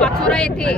पाचोरा येथे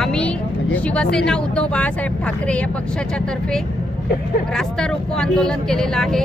आम्ही शिवसेना उद्धव बाळासाहेब ठाकरे या पक्षाच्या तर्फे रास्ता रोको आंदोलन केलेलं आहे.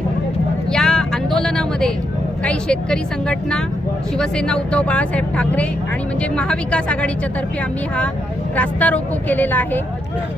या आंदोलनामध्ये काही शेतकरी संघटना शिवसेना उद्धव बाळासाहेब ठाकरे आणि म्हणजे महाविकास आघाडीच्या तर्फे आम्ही हा रास्ता रोको केलेला आहे.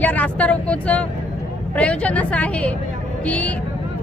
या रास्ता रोकोचं प्रयोजन असं आहे की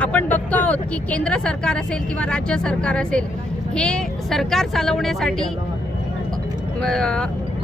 आपण बघतो आहोत की केंद्र सरकार असेल किंवा राज्य सरकार असेल हे सरकार चालवण्यासाठी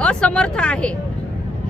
असमर्थ आहे.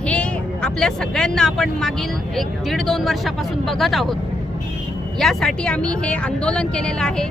हे आपल्या सगळ्यांना आपण मागील एक दीड दोन वर्षापासून बघत आहोत. यासाठी आम्ही हे आंदोलन केलेलं आहे.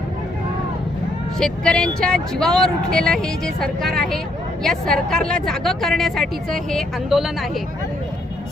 शेतकऱ्यांच्या जीवावर उठलेलं हे जे सरकार आहे या सरकारला जागं करण्यासाठीचं हे आंदोलन आहे.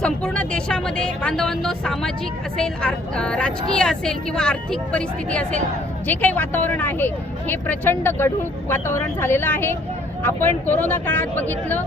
संपूर्ण देशामध्ये बांधवांनो सामाजिक असेल राजकीय असेल किंवा आर्थिक परिस्थिती असेल जे काही वातावरण आहे हे प्रचंड गढूळ वातावरण झालेलं आहे. आपण कोरोना काळात बघितलं